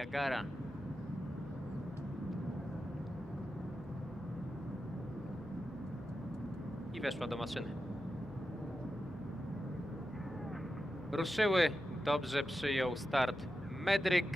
Niagara. I weszła do maszyny. Ruszyły. Dobrze przyjął start Medryk.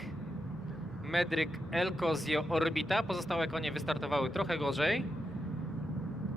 Medryk Elkozio Orbita. Pozostałe konie wystartowały trochę gorzej.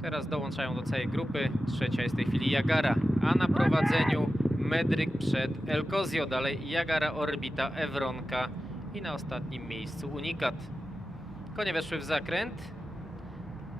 Teraz dołączają do całej grupy. Trzecia jest w tej chwili Jagara, a na prowadzeniu Medryk przed Elkozio. Dalej Jagara Orbita, Ewronka i na ostatnim miejscu Unikat. Konie weszły w zakręt.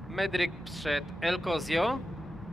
Medryk przed Elkozio.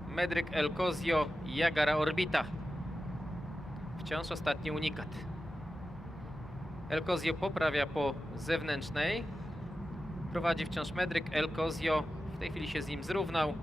Medryk Elkozio, Jagara Orbita. Wciąż ostatni Unikat. Elkozio poprawia po zewnętrznej. Prowadzi wciąż Medryk Elkozio. W tej chwili się z nim zrównał.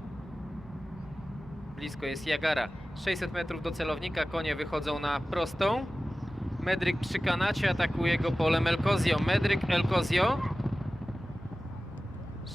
Blisko jest Jagara. 600 metrów do celownika. Konie wychodzą na prostą. Medryk przy kanacie atakuje go polem Elkozio. Medryk Elkozio.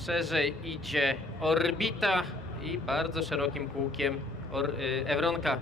Szerzej idzie Orbita i bardzo szerokim kółkiem Or, y, Ewronka.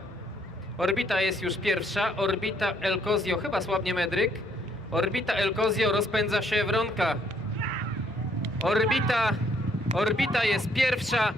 Orbita jest już pierwsza. Orbita Elkozio chyba słabnie Medryk. Orbita Elkozio rozpędza się Ewronka. Orbita, orbita jest pierwsza.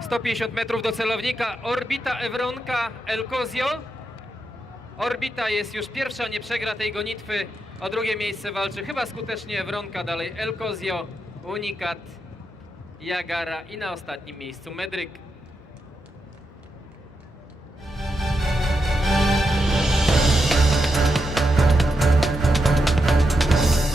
150 metrów do celownika. Orbita Ewronka Elkozio. Orbita jest już pierwsza, nie przegra tej gonitwy. O drugie miejsce walczy chyba skutecznie Ewronka, dalej Elkozio, Unikat, Jagara i na ostatnim miejscu Medryk.